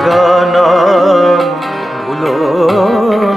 ঠিকানা ভুলো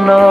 না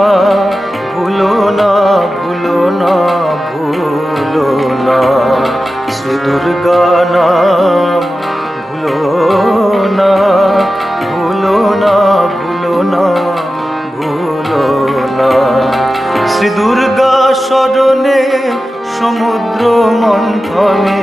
ভুলো না ভুলো না ভুলো না। শ্রী দুর্গা নাম ভুলো না ভুলো না ভুলো না ভুলো না। শ্রী দুর্গা স্মরণে সমুদ্র মন্থনে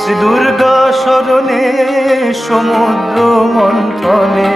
শ্রী দুর্গা স্মরণে সমুদ্র মন্থনে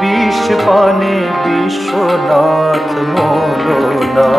বিষ পানে বিশ্বনাথ মোলনা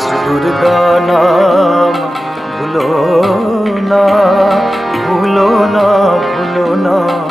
শ্রী দুর্গা নাম ভুলো না ভুলো না ভুলো না।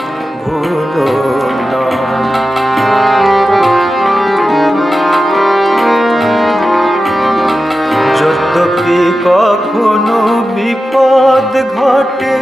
যদ্যপি কখনো বিপদ ঘটে।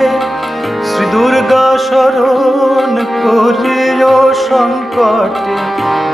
শ্রী দুর্গা স্মরণ করিও সংকটে।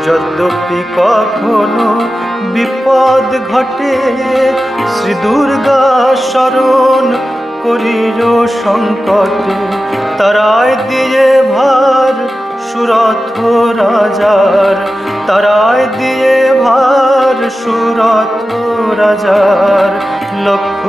যদ্যপি কখনো বিপদ ঘটে শ্রী দুর্গা স্মরণ করিও সংকটে। তারাই দিয়ে ভার সুরথ রাজার তারাই দিয়ে ভার সুরথ রাজার লক্ষ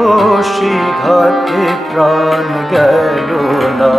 ঘাটে প্রাণ গেল না।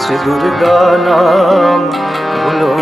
শ্রী দুর্গা নাম ভুলো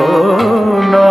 না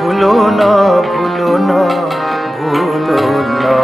ভুলো না ভুলো না ভুলো না।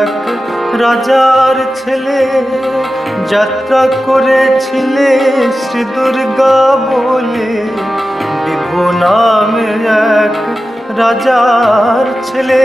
এক রাজার ছেলে যাত্রা করেছিলে। শ্রী দুর্গা বলে, বিভু নামে এক রাজার ছেলে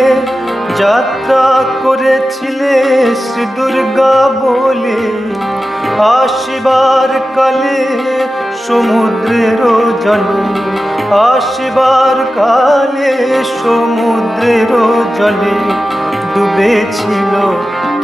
যাত্রা করেছিলে। শ্রী দুর্গা বলে, আসিবার কালে সমুদ্রের জলে, আসিবার কালে সমুদ্রের জলে ডুবেছিল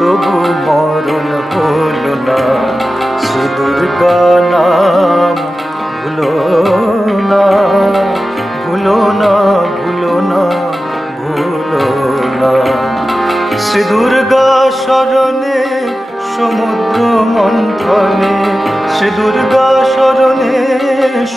তবু মরণ হল না। দুর্গা নাম ভুলো না ভুলো না ভুলো না ভুলো না। শ্রী দুর্গা স্মরণে, সমুদ্র মন্থনে শ্রী দুর্গা স্মরণে,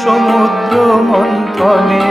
সমুদ্র মন্থনে,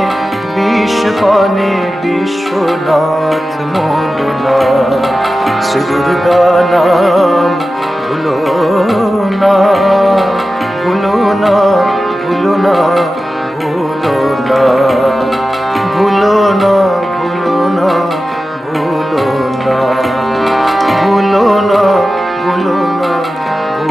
বিষ পানে বিশ্বনাথ মোলনা শ্রী দুর্গা নাম ভুলো না ভুলো না